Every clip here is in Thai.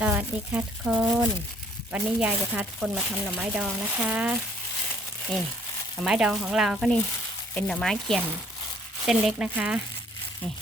สวัสดีค่ะทุกคน วันนี้ยายจะพาทุกคนมาทำหน่อไม้ดองนะคะนี่หน่อไม้ดองของเราก็นี่เป็นหน่อไม้เกี่ยนเส้นเล็กนะคะนี่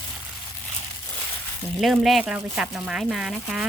นี่เริ่มแรกเราไปสับหน่อไม้มานะคะ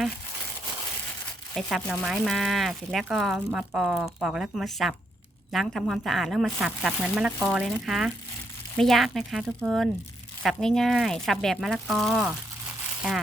ไปสับหน่อไม้มา เสร็จแล้วก็มาปอกปอกแล้วก็มาสับล้างทำความสะอาดแล้วมาสับสับเหมือนมะละกอเลยนะคะ ไม่ยากนะคะ ทุกคนสับง่าย ๆ สับแบบมะละกอจ้า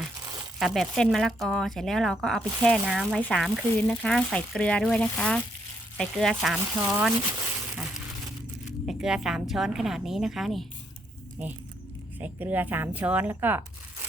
สับแบบเส้นมะละกอ เสร็จแล้วเราก็เอาไปแช่น้ำไว้สามคืนนะคะ ใส่เกลือด้วยนะคะ ใส่เกลือสามช้อนค่ะ ใส่เกลือสามช้อนขนาดนี้นะคะนี่นี่ใส่เกลือสามช้อนแล้วก็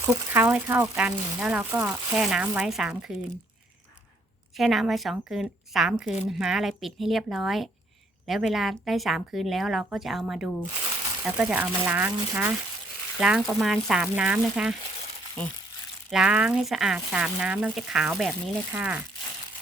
คลุกเคล้าให้เข้ากัน แล้วเราก็แช่น้ำไว้สามคืน แช่น้ำไว้สองคืนสามคืนหาอะไรปิดให้เรียบร้อย แล้วเวลาได้สามคืนแล้วเราก็จะเอามาดู แล้วก็จะเอามาล้างนะคะ ล้างประมาณสามน้ำนะคะ ล้างให้สะอาดสามน้ำเราจะขาวแบบนี้เลยค่ะ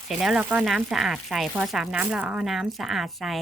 เสร็จแล้วเราก็น้ำสะอาดใส่ พอสามน้ำเราเอาน้ำสะอาดใส่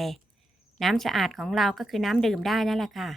น้ำสะอาดของเราก็คือน้ำดื่มได้นั่นแหละค่ะ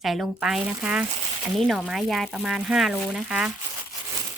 ใส่ลงไปนะคะ อันนี้หน่อไม้ยายประมาณห้าโลนะคะ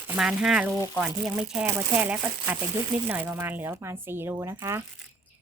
ประมาณห้าโลก่อนที่ยังไม่แช่พอแช่แล้วก็อาจจะยุบนิดหน่อยประมาณเหลือประมาณสี่โลนะคะ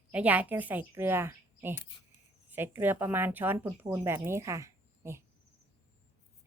แล้วยายก็ใส่เกลือนี่ใส่เกลือประมาณช้อนพูนๆแบบนี้ค่ะนี่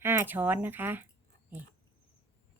ห้าช้อนนะคะ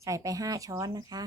ใส่ไปห้าช้อนนะคะ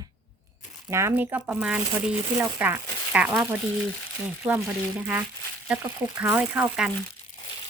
น้ำนี่ก็ประมาณพอดีที่เรากะกะว่าพอดีนี่ท่วมพอดีนะคะ แล้วก็คลุกเคล้าให้เข้ากัน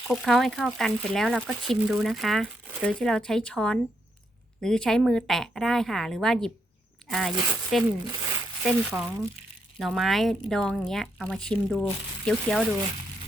คลุกเคล้าให้เข้ากันเสร็จแล้วเราก็ชิมดูนะคะ โดยที่เราใช้ช้อน หรือใช้มือแตะก็ได้ค่ะ หรือว่าหยิบอ่าหยิบเส้นเส้นของหน่อไม้ดองเงี้ยเอามาชิมดูเคี้ยวๆดู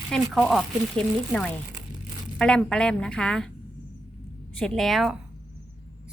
ให้มันเขาออกเค็มๆนิดหน่อยปลาแรมปลาแรมนะคะ เสร็จแล้ว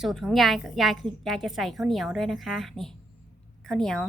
สูตรของยายยายคือยายจะใส่ข้าวเหนียวด้วยนะคะนี่ข้าวเหนียว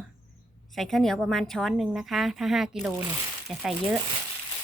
ใส่ข้าวเหนียวประมาณช้อนหนึ่งนะคะ ถ้าห้ากิโลเนี่ยอย่าใส่เยอะ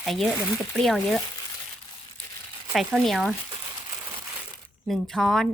ใส่เยอะเดี๋ยวมันจะเปรี้ยวเยอะ ใส่ข้าวเหนียวหนึ่งช้อน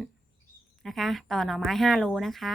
นะคะ ต่อหน่อไม้ห้าโลนะคะ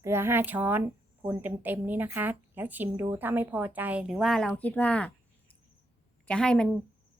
เกลือห้าช้อนพูนเต็มๆนี้นะคะ แล้วชิมดูถ้าไม่พอใจหรือว่าเราคิดว่า จะให้มัน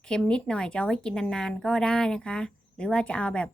เค็มนิดหน่อยจะเอาไว้กินนานๆก็ได้นะคะ หรือว่าจะเอาแบบ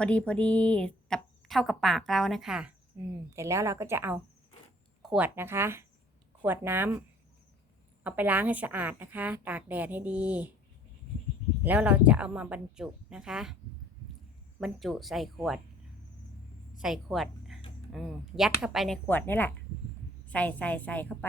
อดีพอดีกับเท่ากับปากเรานะคะ อืมเสร็จแล้วเราก็จะเอาขวดนะคะ ขวดน้ำเอาไปล้างให้สะอาดนะคะ ตากแดดให้ดี แล้วเราจะเอามาบรรจุนะคะ บรรจุใส่ขวด ใส่ขวดยัดเข้าไปในขวดนี่แหละ ใส่ใส่ใส่เข้าไป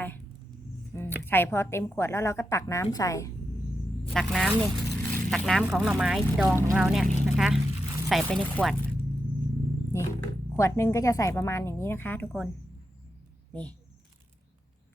ใส่พอเต็มขวดแล้วเราก็ตักน้ำใส่ ตักน้ำนี่ตักน้ำของหน่อไม้ดองของเราเนี่ยนะคะ ใส่ไปในขวด นี่ ขวดหนึงก็จะใส่ประมาณอย่างนี้นะคะ ทุกคน นี่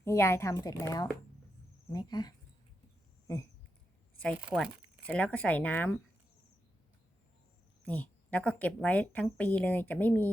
นี่ยายทำเสร็จแล้วเห็นไหมคะใส่ขวด เสร็จแล้วก็ใส่น้ำนี่ แล้วก็เก็บไว้ทั้งปีเลย จะไม่มี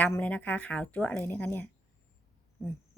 ดำเลยนะคะ ขาวจั๊วเลยนะคะเนี่ย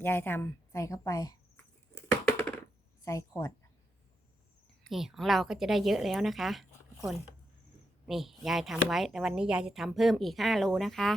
ยายทำใส่เข้าไป ใส่ขวด นี่ของเราก็จะได้เยอะแล้วนะคะ ทุกคน นี่ยายทำไว้ แต่วันนี้ยายจะทำเพิ่มอีกห้าโลนะคะ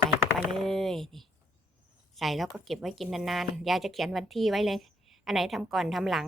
ใส่เข้าไปเลยใส่แล้วก็เก็บไว้กินนานๆ ยายจะเขียนวันที่ไว้เลย อันไหนทำก่อนทำหลัง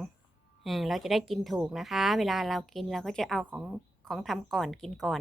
อืมเราจะได้กินถูกนะคะ เวลาเรากินเราก็จะเอาของของทำก่อนกินก่อน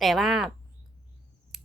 แต่ว่า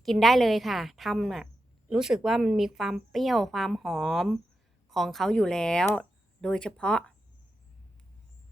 กินได้เลยค่ะทำน่ะ รู้สึกว่ามันมีความเปรี้ยวความหอมของเขาอยู่แล้ว โดยเฉพาะ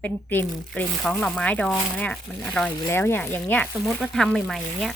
เป็นกลิ่นกลิ่นของหน่อไม้ดองเนี่ยมันอร่อยอยู่แล้วเนี่ยอย่างเงี้ยสมมติว่าทำใหม่ๆ อย่างเงี้ย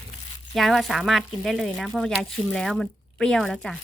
ยายว่าสามารถกินได้เลยนะเพราะว่ายายชิมแล้วมันเปรี้ยวแล้วจ้ะ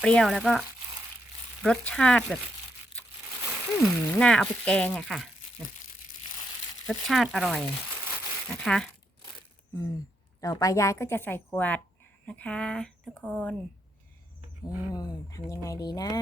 เปรี้ยวแล้วก็รสชาติแบบอืมน่าเอาไปแกงอะค่ะ รสชาติอร่อยนะคะ อืมต่อไปยายก็จะใส่ขวดนะคะ ทุกคน อืมทำยังไงดีนะ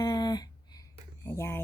ยาย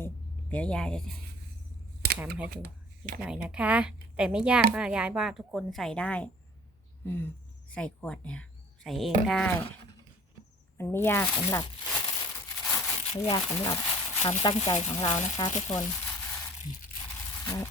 เดี๋ยวยายจะ ทำให้ดูนิดหน่อยนะคะ แต่ไม่ยากนะยายว่าทุกคนใส่ได้ อืม ใส่ขวดเนี่ย ใส่เองได้ มันไม่ยากสำหรับ ไม่ยากสำหรับความตั้งใจของเรานะคะ ทุกคน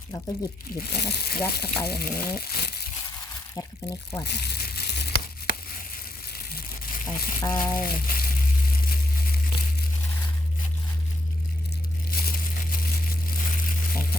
เราก็หยิบหยิบแล้วก็ยัดเข้าไปอย่างนี้ ยัดเข้าไปในขวด ใส่เข้าไป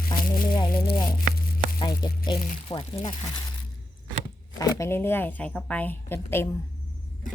ใส่ เข้าไปเรื่อยๆเรื่อยๆใส่จนเต็มขวดนี่แหละค่ะ ใส่ไปเรื่อยๆ ใส่เข้าไปจนเต็ม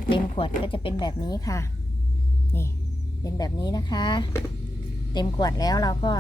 เต็มขวดก็จะเป็นแบบนี้ค่ะ นี่ เป็นแบบนี้นะคะ เต็มขวดแล้วเราก็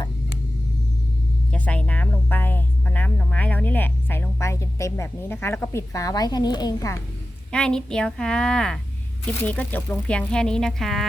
จะใส่น้ำลงไปเอาน้ำหน่อไม้เรานี่แหละใส่ลงไปจนเต็มแบบนี้นะคะ แล้วก็ปิดฝาไว้แค่นี้เองค่ะ ง่ายนิดเดียวค่ะคลิปนี้ก็จบลงเพียงแค่นี้นะคะ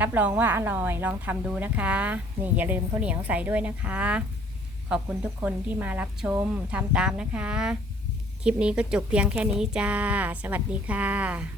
รับรองว่าอร่อยลองทำดูนะคะ นี่อย่าลืมข้าวเหนียวใส่ด้วยนะคะ ขอบคุณทุกคนที่มารับชมทำตามนะคะ คลิปนี้ก็จบเพียงแค่นี้จ้า สวัสดีค่ะ